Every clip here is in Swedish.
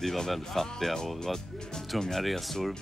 vi var väldigt fattiga och det var tunga resor.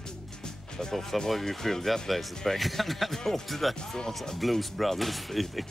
Så att ofta var vi skyldiga Blazers pengar när vi åkte därifrån. Så här Blues Brothers feeling.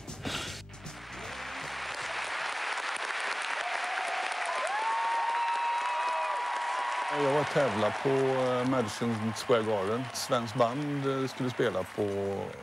Jag var och tävlade på eh, Madison Square Garden. Svenskt band eh, skulle spela på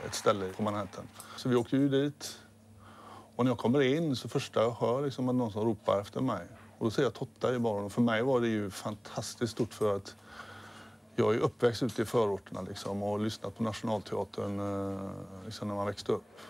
ett ställe på Manhattan. Så vi åkte ju dit. Och när jag kommer in så första jag hör liksom att någon som ropar efter mig. Och då ser jag Totta i baren. Och för mig var det ju fantastiskt stort för att jag är uppväxt ute i förorterna liksom, och lyssnat på Nationalteatern eh, liksom, när man växte upp.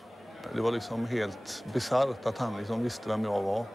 Det var liksom helt bisarrt att han liksom visste vem jag var.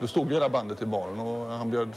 Då stod hela bandet i baren och han bjöd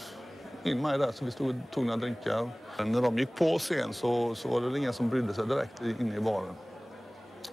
in mig där så vi stod och tog några drinkar. Men när de gick på scen så, så var det ingen som brydde sig direkt inne i baren.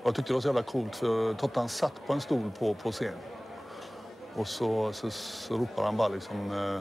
Och jag tyckte det var så jävla coolt för Tottan satt på en stol på, på scen. Och så, så, så ropar han bara liksom uh,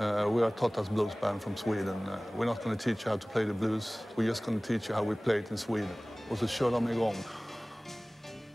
uh, We are Tottas blues band from Sweden. Uh, we're not going to teach you how to play the blues. We're just going to teach you how we play it in Sweden. Och så kör de igång.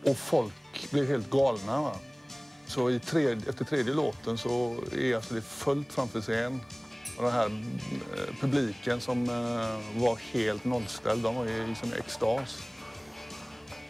Och folk blir helt galna. Va? Så i tredje, efter tredje låten så är alltså det fullt framför scen. Och den här eh, publiken som eh, var helt nollställd, de var liksom i liksom extas.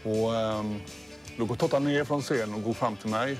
Och eh, då går Totta ner från scenen och går fram till mig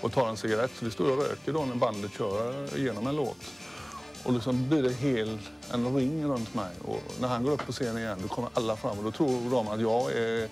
och tar en cigarett. Så vi står och röker då när bandet kör igenom en låt. Och liksom blir det hel, en ring runt mig. Och när han går upp på scenen igen då kommer alla fram och då tror de att jag är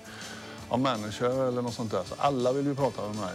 ja, manager eller något sånt där. Så alla vill ju prata med mig.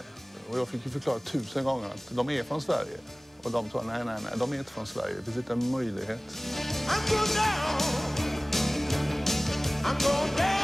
Och jag fick ju förklara tusen gånger att de är från Sverige. Och de sa nej, nej, nej, de är inte från Sverige. Det finns inte en möjlighet. I'm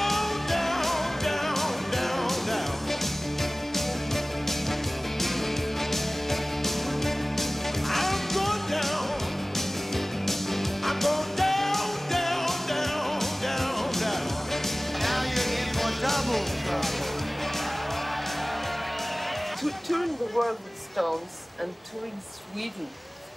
touring world with Stones and touring Sweden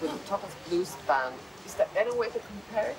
with the Topaz Blues Band, is there any way to compare? It?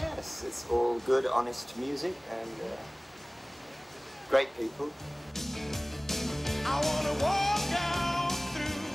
Yes, it's all good, honest music and uh, great people.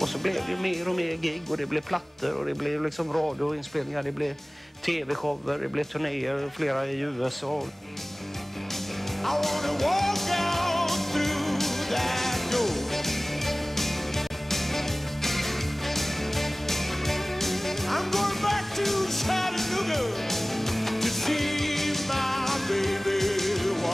Och så blev det mer och mer gig och det blev plattor och det blev liksom radioinspelningar, det blev tv-shower, det blev turnéer, flera i USA.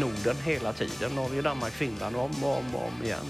Norden hela tiden. Norge, Danmark, Finland om och om och om igen.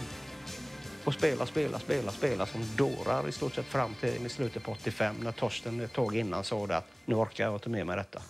Och spela, spela, spela, spela som dårar i stort sett fram till i slutet på 85 när Torsten ett tag innan sa det att nu orkar jag inte med mig detta.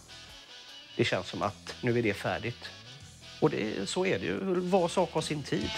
Det känns som att nu är det färdigt. Och det, så är det ju. Var sak har sin tid.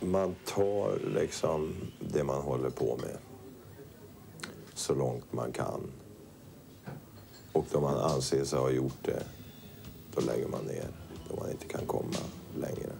Man tar liksom det man håller på med så långt man kan. Och då man anser sig ha gjort det, då lägger man ner. Då man inte kan komma längre.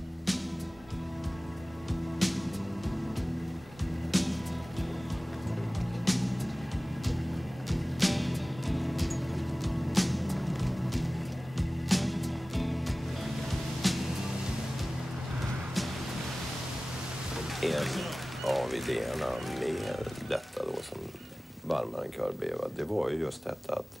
Just detta att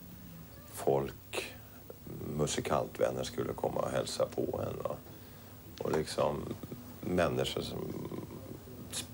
folk, musikantvänner skulle komma och hälsa på en. Va? Och liksom människor som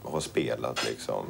har spelat liksom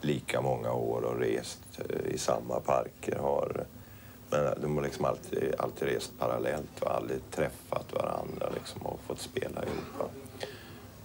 lika många år och rest eh, i samma parker har men de har liksom alltid, alltid rest parallellt och aldrig träffat varandra liksom och fått spela ihop.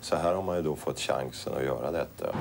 Så här har man ju då fått chansen att göra detta.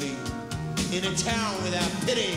Sleep in a town without pity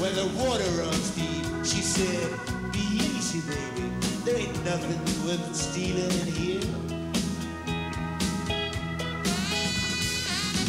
where the water runs deep. She said, Be easy, baby. There ain't nothing worth stealing in here.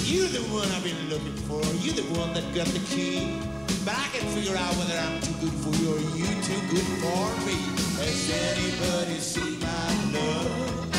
You're the one I've been looking for. You're the one that got the key. But I can figure out whether I'm too good for you or you too good for me. Has anybody seen my love?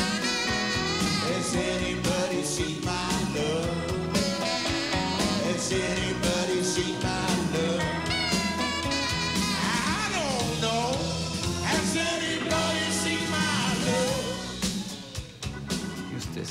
Has anybody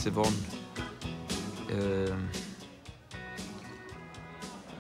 Yvonne. det, Eh,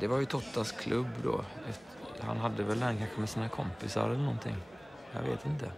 det var ju Tottas klubb då. Han hade väl den kanske med sina kompisar eller någonting. Jag vet inte.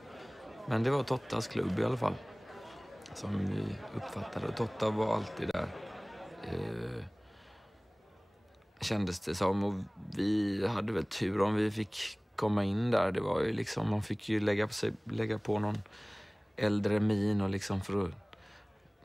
Men det var Tottas klubb i alla fall. Som vi uppfattade. Och Totta var alltid där. Eh, kändes det som. Och vi hade väl tur om vi fick komma in där. Det var ju liksom, man fick ju lägga på, sig, lägga på någon äldre min och liksom för att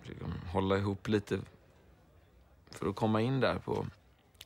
Liksom, hålla ihop lite för att komma in där på,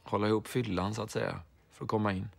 hålla ihop fyllan så att säga, för att komma in.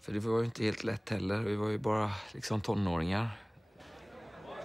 För det var ju inte helt lätt heller, vi var ju bara liksom tonåringar.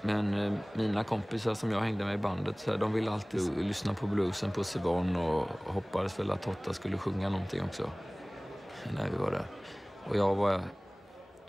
Men eh, mina kompisar som jag hängde med i bandet, så här, de ville alltid lyssna på bluesen på Sivan och hoppades väl att Totta skulle sjunga någonting också. När vi var där. Och jag var,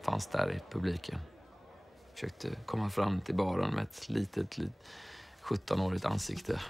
fanns där i publiken. Försökte komma fram till baren med ett litet, litet 17-årigt ansikte.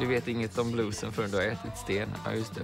Du vet inget om bluesen förrän du har ätit sten. Ja, just det.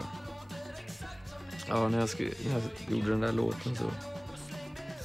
Ja, när jag, skrev, när jag gjorde den där låten så,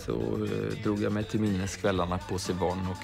så eh, drog jag mig till minnes kvällarna på Sivon och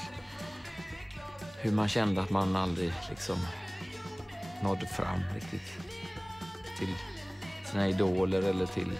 hur man kände att man aldrig liksom nådde fram riktigt till sina idoler eller till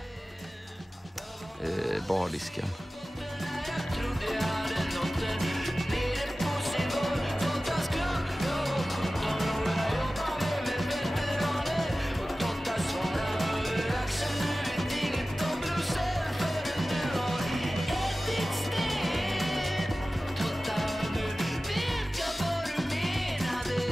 eh, bardisken.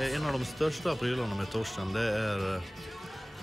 Eh, en av de största prylarna med Torsten det är eh,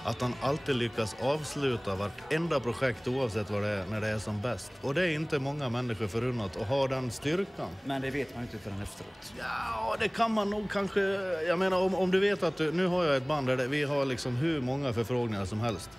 att han alltid lyckas avsluta vartenda projekt oavsett vad det är när det är som bäst. Och det är inte många människor förunnat att ha den styrkan. Men det vet man ju inte förrän efteråt. Ja, det kan man nog kanske. Jag menar om, om du vet att du, nu har jag ett band där det, vi har liksom hur många förfrågningar som helst.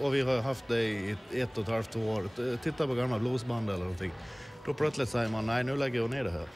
Och vi har haft det i ett, och ett halvt två år. Titta på gamla bluesband eller någonting. Då plötsligt säger man nej, nu lägger jag ner det här.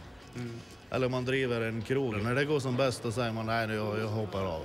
Eller om man driver en krog. När det går som bäst då säger man nej, nu jag, jag hoppar av.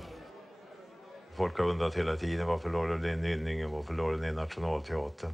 Folk har undrat hela tiden varför la du ner Nynningen, varför la du ner Nationalteatern?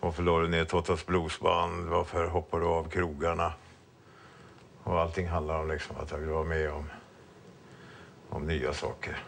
Varför la du ner Tottas Bluesband? Varför hoppar du av krogarna? Och allting handlar om liksom att jag vill vara med om, om nya saker.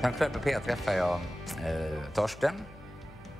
En kväll på P träffar jag eh, Torsten.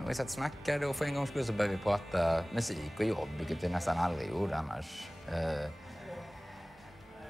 Och vi satt och snackade och för en gångs skull så började vi prata musik och jobb, vilket vi nästan aldrig gjorde annars. Eh,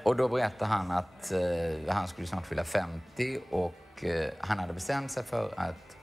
och då berättade han att eh, han skulle snart fylla 50 och eh, han hade bestämt sig för att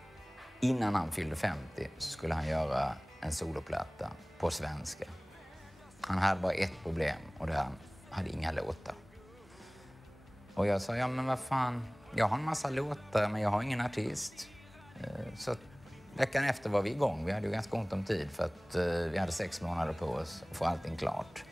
innan han fyllde 50 så skulle han göra en soloplatta på svenska. Han hade bara ett problem och det var att han hade inga låtar. Och jag sa, ja men vad fan, jag har en massa låtar men jag har ingen artist. Eh, så att veckan efter var vi igång. Vi hade ju ganska ont om tid för att eh, vi hade sex månader på oss att få allting klart.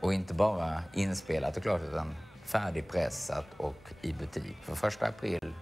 Och inte bara inspelat och klart utan färdigpressat och i butik. För första april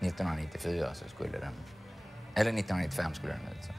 1994 så skulle den, eller 1995 skulle den ut. Så.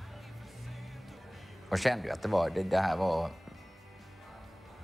Och kände ju att det, var, det, det här var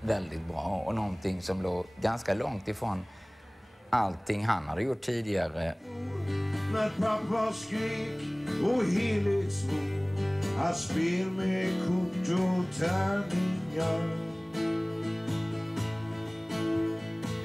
väldigt bra och någonting som låg ganska långt ifrån allting han hade gjort tidigare. När pappa skrek och heligt svor att spel med kort och tärningar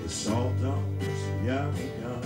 är satans gärningar.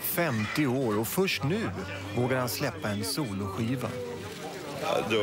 50 år och först nu vågar han släppa en soloskiva. Ja, då,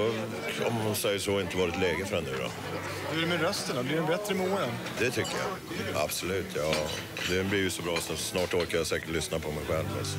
om man säger så, inte varit läge för den nu då. Hur är det med rösten? då? Blir den bättre med åren? Det tycker jag. Absolut, ja. Den blir ju så bra så snart orkar jag säkert lyssna på mig själv. Alltså.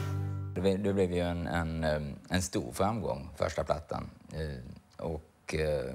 Det blev, det blev ju en, en, eh, en stor framgång, första plattan. Eh, Och eh,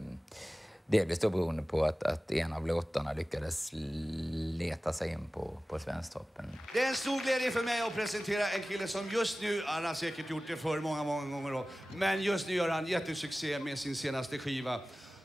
delvis då beroende på att, att en av låtarna lyckades leta sig in på, på Svensktoppen. Det är en stor glädje för mig att presentera en kille som just nu, han har säkert gjort det för många, många gånger då, men just nu gör han jättesuccé med sin senaste skiva.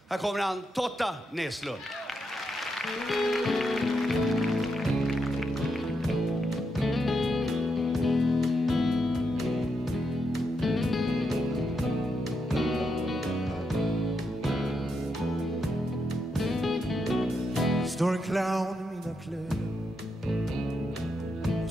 Här kommer han, Totta Näslund.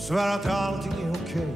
Svär att allting är okej.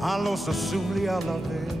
Han låtsas sol i alla väder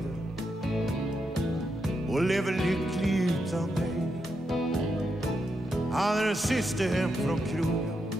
och lever lycklig utan mig Han är den siste hem från krogen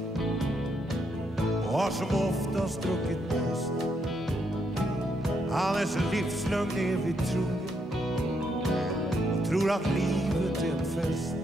och har som oftast druckit mest. Han är så livslögn evigt trogen och tror att livet är en fest.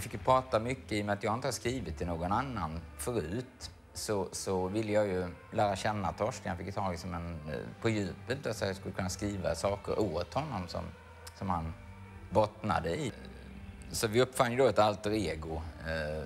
Vi fick ju prata mycket i och med att jag inte har skrivit till någon annan förut. Så, så ville jag ju lära känna Torsten. Jag fick ju ta liksom en, eh, på djupet då, så jag skulle kunna skriva saker åt honom som, som han bottnade i. Så vi uppfann ju då ett alter ego eh,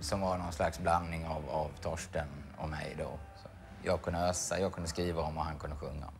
som var någon slags blandning av, av Torsten och mig då. Så jag kunde ösa, jag kunde skriva om och han kunde sjunga om.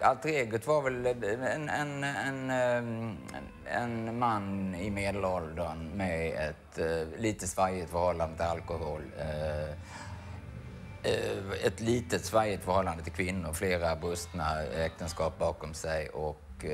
Alter egot var väl en, en, en, en, eh, en man i medelåldern med ett eh, lite svajigt förhållande till alkohol. Eh, ett litet svajigt förhållande till kvinnor, flera brustna äktenskap bakom sig och,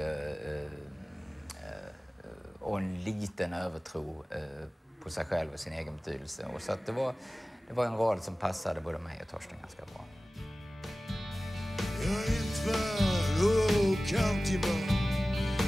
och en liten övertro på sig själv och sin egen betydelse. Och så att det, var, det var en roll som passade både mig och Torsten ganska bra. Jag är en tvär och kantig man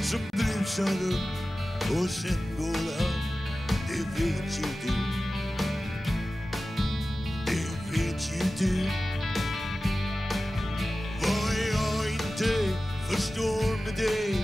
som brusar upp och sen går han. Det vet ju du. Det vet ju du. Vad jag inte förstår med dig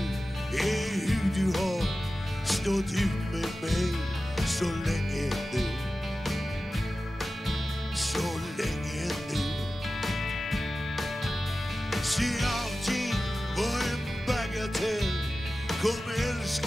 är hur du har stått ut med mig så länge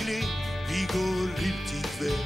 älskling, vi går ut ikväll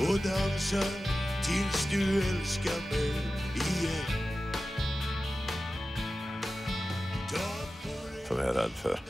och dansar tills du älskar mig igen Som jag är rädd för.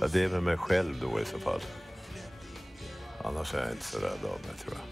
Ja, det är med mig själv då i så fall. Annars är jag inte så rädd av mig tror jag.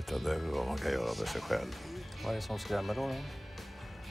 Utan det är väl vad man kan göra med sig själv. Vad är det som skrämmer då? då?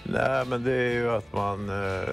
Nej, men det är ju att man eh,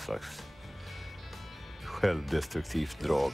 slags självdestruktivt drag.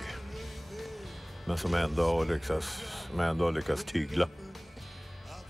Men som ändå har lyckats, som ändå har lyckats tygla.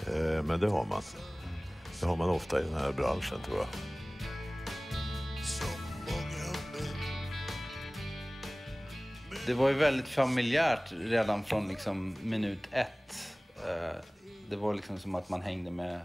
Eh, men det har man. Det har man ofta i den här branschen tror jag. Det var ju väldigt familjärt redan från liksom minut ett. Eh, Det var liksom som att man hängde med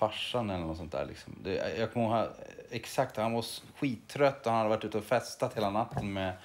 farsan eller något sånt där. Liksom. Det, jag kommer ihåg exakt, han var skittrött och han hade varit ute och festat hela natten med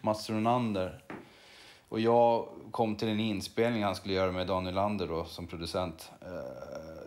Mats Ronander. Och jag kom till en inspelning han skulle göra med Daniel Lander då, som producent. Eh,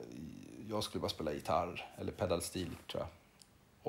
jag skulle bara spela gitarr, eller pedalstil tror jag.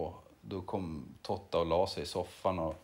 Och då kom Totta och la sig i soffan och,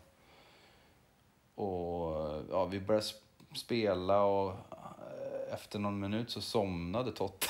och ja, vi började spela och eh, efter någon minut så somnade Totta.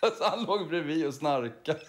så han låg bredvid och snarkade.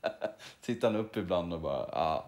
Tittade han upp ibland och bara, ah,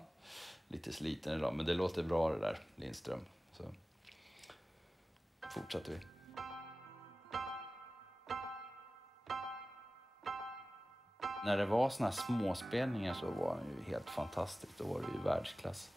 lite sliten idag, men det låter bra det där, Lindström. Så fortsatte vi. När det var såna här småspelningar så var han ju helt fantastisk. Då var det ju världsklass.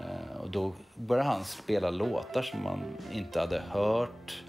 Eh, och då började han spela låtar som man inte hade hört.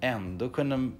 Ändå kunde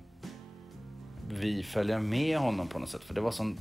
vi följa med honom på något sätt. För det var sån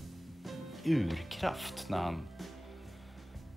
urkraft när han,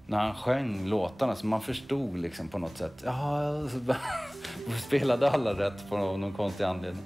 när han sjöng låtarna. Så man förstod liksom på något sätt. Ja, spelade alla rätt på någon konstig anledning.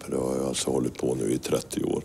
För det har jag alltså hållit på nu i 30 år.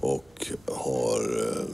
Och har eh,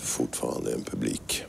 fortfarande en publik.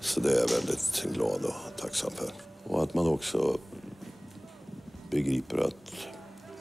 Så det är jag väldigt glad och tacksam för. Och att man också begriper att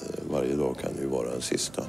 eh, varje dag kan ju vara den sista.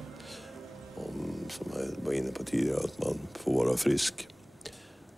Om, som jag var inne på tidigare, att man får vara frisk.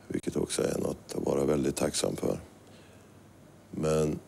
Vilket också är något att vara väldigt tacksam för. Men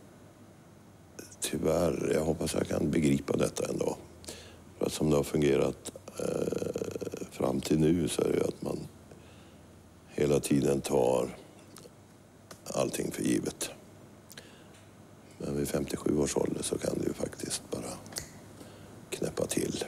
tyvärr, jag hoppas jag kan begripa detta en dag. För att som det har fungerat eh, fram till nu så är det ju att man hela tiden tar allting för givet. Men vid 57 års ålder så kan det ju faktiskt bara knäppa till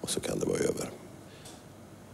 och så kan det vara över.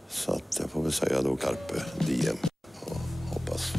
Så att jag får väl säga då carpe diem och hoppas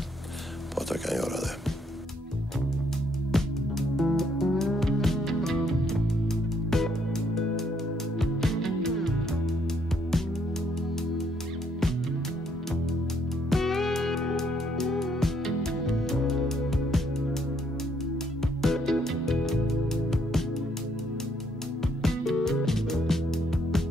på att jag kan göra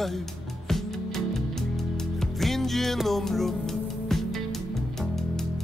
hus. En vind genom rummet,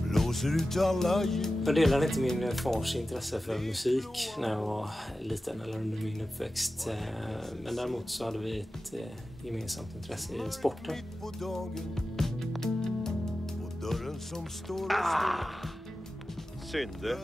blåser ut alla ljus. Jag delade inte min fars intresse för musik när jag var liten eller under min uppväxt. Eh, Men däremot så hade vi ett eh, gemensamt intresse i sporten. Och Synde.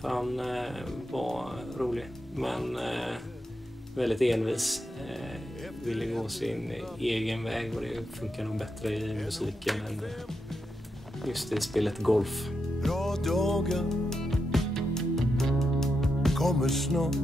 För han eh, var rolig, men eh, väldigt envis. Eh, ville gå sin egen väg och det funkar nog bättre i musiken än just i spelet golf. Bra dagar kommer snart.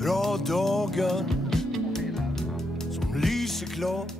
Bra dagar som lyser klart.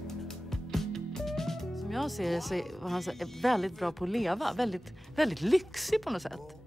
Som jag ser det så var han väldigt bra på att leva. Väldigt, väldigt lyxig på något sätt.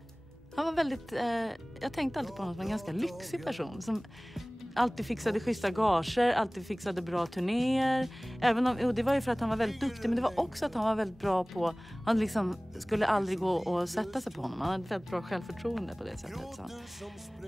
Han var väldigt, eh, jag tänkte alltid på honom som en ganska lyxig person. Som alltid fixade schyssta gager, alltid fixade bra turnéer. Även om, och det var ju för att han var väldigt duktig men det var också att han var väldigt bra på... Han liksom skulle aldrig gå och sätta sig på honom. Han hade väldigt bra självförtroende på det sättet. Så han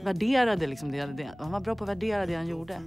värderade liksom det, det. Han var bra på att värdera det han gjorde.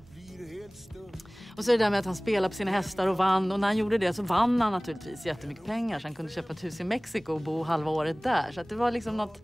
Och så är det där med att han spelade på sina hästar och vann. Och när han gjorde det så vann han naturligtvis jättemycket pengar. Så han kunde köpa ett hus i Mexiko och bo halva året där. Så att det var liksom något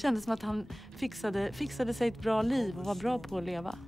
kändes som att han fixade, fixade sig ett bra liv och var bra på att leva.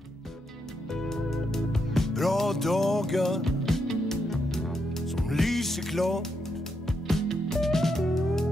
Bra dagar som lyser klart.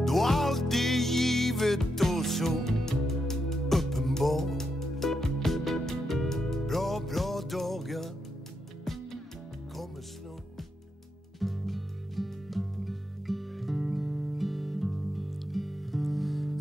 Då allt är givet och så uppenbart. Bra, bra dagar kommer snart.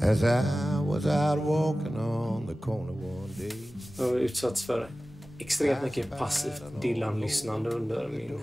As I was out walking on the corner one day Jag har utsatts för extremt mycket passivt Dylan-lyssnande under min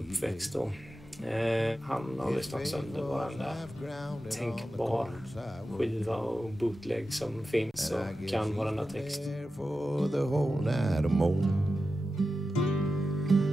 uppväxt. Då. Eh, han har lyssnat sönder varenda tänkbar skiva och bootleg som finns och kan varenda text.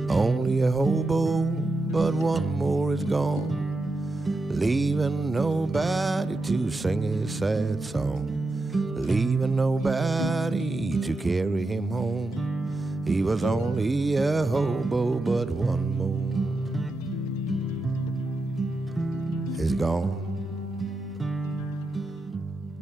Only a hobo, but one more is gone, leaving nobody to sing his sad song, leaving nobody to carry him home. He was only a hobo, but one more is gone.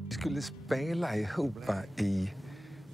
Vi skulle spela ihop i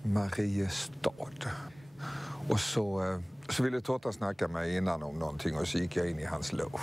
Mariestad. Och så, eh, så ville Totta snacka med mig innan om någonting och så gick jag in i hans loge.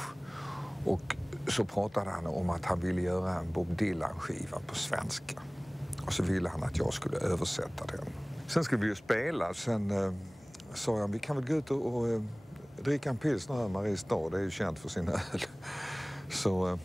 Och så pratade han om att han ville göra en Bob Dylan-skiva på svenska. Och så ville han att jag skulle översätta den. Sen skulle vi ju spela. Sen eh, sa jag vi kan väl gå ut och, och eh, dricka en pilsner här i Mariestad. Det är ju känt för sin öl. Så, eh,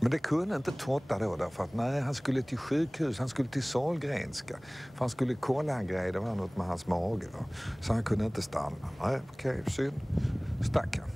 men det kunde inte Totta då därför att nej, han skulle till sjukhus, han skulle till Sahlgrenska. För han skulle kolla en grej, det var något med hans mage. Va? Så han kunde inte stanna. Nej, okej, synd. Stack han.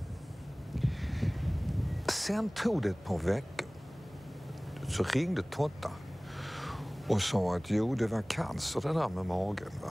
Sen tog det ett par veckor. Så ringde Totta och sa att jo, det var cancer det där med magen. Va?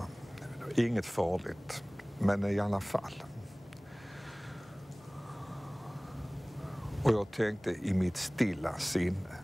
Inget farligt, men i alla fall. Och jag tänkte i mitt stilla sinne.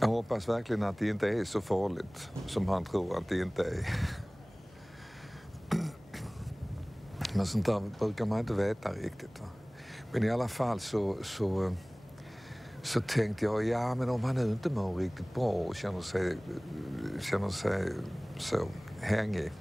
Jag hoppas verkligen att det inte är så farligt som han tror att det inte är. Men sånt där brukar man inte veta riktigt. Va? Men i alla fall så, så, så tänkte jag, ja men om han nu inte mår riktigt bra och känner sig, känner sig så hängig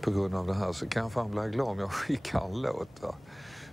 på grund av det här så kanske han blir glad om jag skickar en låt. Va?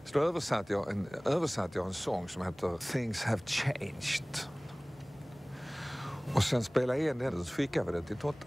Så då översatte jag, en, översatte jag en sång som heter Things have changed. Och sen spelade jag in den och så skickade vi den till Totte.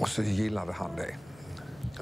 Och så gillade han det.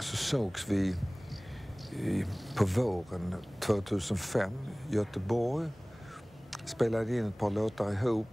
Så sågs vi i, på våren 2005 i Göteborg. Spelade in ett par låtar ihop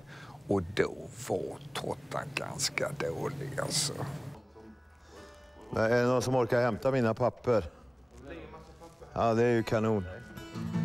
och då var Totta ganska dålig alltså. Är det någon som orkar hämta mina papper? Ja, det är ju kanon.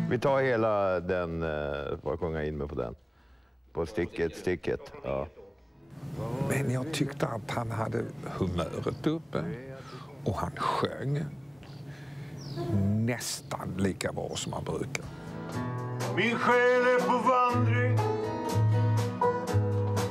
Vi tar hela den, eh, bara sjunga in mig på den. På sticket, sticket. Ja. Men jag tyckte att han hade humöret uppe och han sjöng nästan lika bra som han brukar. Min själ är på vandring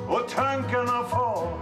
och tankarna far.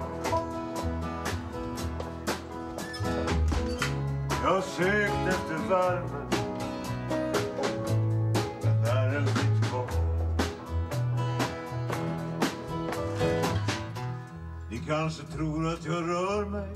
Jag sökt efter värmen men där är mitt kvar. Ni kanske tror att jag rör mig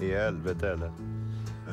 I helvete eller?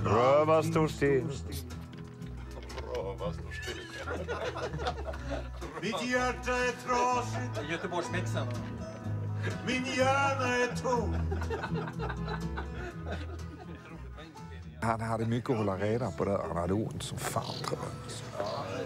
Röva allting står still. Mitt hjärta är trasigt. Göteborgsmixen. Min hjärna är tom. Han hade mycket att hålla reda på där. Han hade ont som fan tror jag.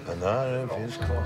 Den här finns kvar.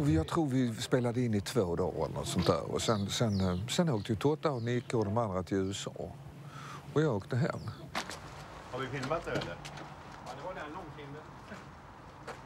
Och jag tror vi spelade in i två dagar eller något sånt där. Och sen, sen, eh, sen åkte ju Totta och Nicke och de andra till USA. Och jag åkte hem. Har vi filmat det eller? Ja, det var den långfilmen.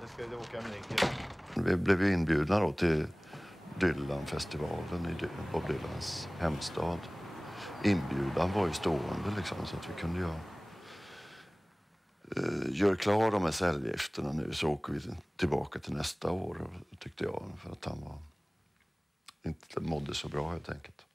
Nu ska vi åka med Nicke. Vi blev inbjudna då till Dylanfestivalen i Bob Dylans hemstad. Inbjudan var ju stående liksom så att vi kunde eh, göra gör klar de här cellgifterna nu så åker vi tillbaka till nästa år, tyckte jag. För att han var, inte mådde så bra helt enkelt.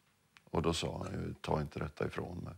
Och då sa han ju, ta inte detta ifrån mig.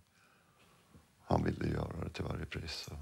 Han ville göra det till varje pris. Så.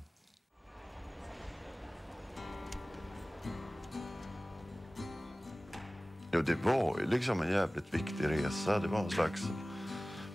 Jo, det var ju liksom en jävligt viktig resa. Det var en slags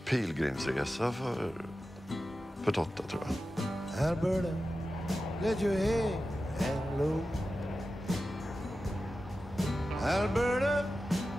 pilgrimsresa för, för Totta, tror jag. Alberta, let your head hang low. Alberta,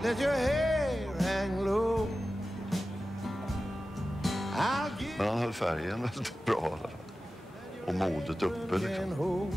let your hair hang low. Men han höll färgen väldigt bra. i alla fall. Och modet uppe. Liksom.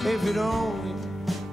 If you don't,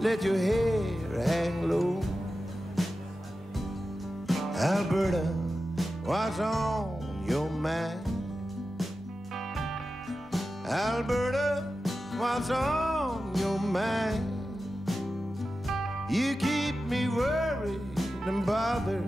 let your hair hang low. Alberta, what's on your mind? Alberta, what's on your mind? You keep me worried and bothered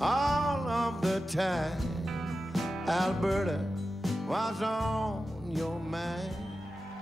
all of the time. Alberta, what's on your mind?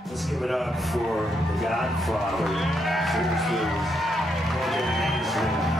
Let's give it up for the Godfather. Seriously, Gordon Ainsley.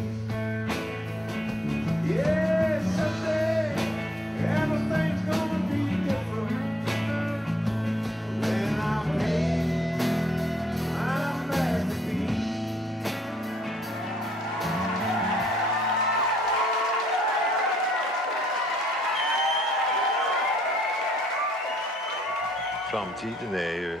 Framtiden är ju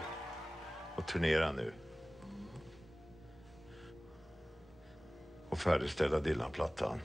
att turnera nu. Och färdigställa Dylan-plattan.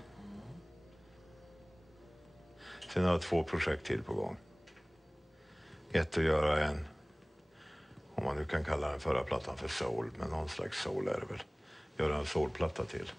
Sen har jag två projekt till på gång. Ett att göra en, om man nu kan kalla den förra plattan för soul, men någon slags soul är det väl. Göra en soulplatta till.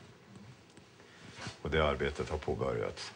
Och det arbetet har påbörjats.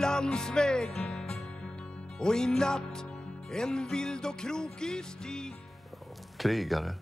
Landsväg och i natt en vild och krokig stig Krigare.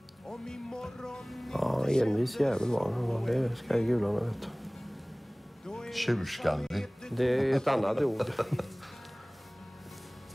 Ja, envis jävel var han. Det ska ju gudarna veta. Tjurskallig. Det är ett annat ord.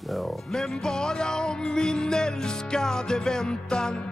Ja. Men bara om min älskade väntar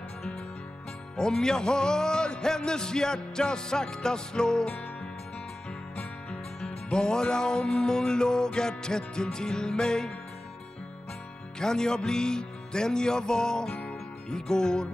Om jag hör hennes hjärta sakta slå bara om hon låg här tätt intill mig Kan jag bli den jag var igår.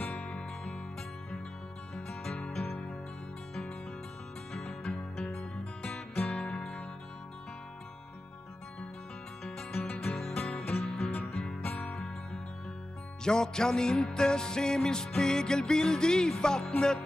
Jag kan inte se min spegelbild i vattnet.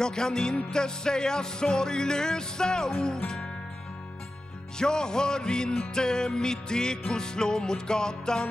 Jag kan inte säga sorglösa ord. Jag hör inte mitt eko slå mot gatan.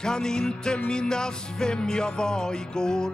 Kan inte minnas vem jag var igår.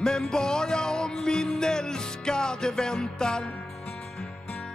Men bara om min älskade väntar.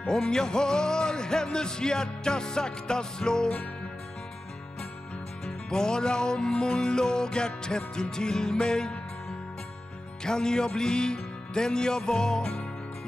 Om jag hör hennes hjärta sakta slå. Bara om hon låg här tätt intill mig kan jag bli den jag var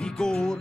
igår.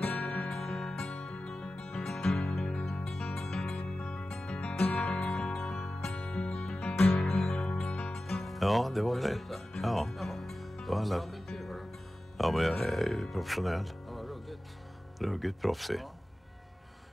Ja, det var det. Ja, det var alla. Ja, men jag är ju professionell. Ruggigt proffsig.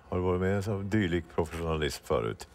Har du varit med som dylik professionalism förut?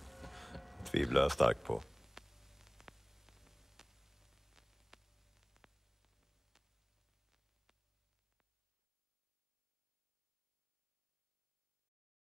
tvivlar jag starkt på.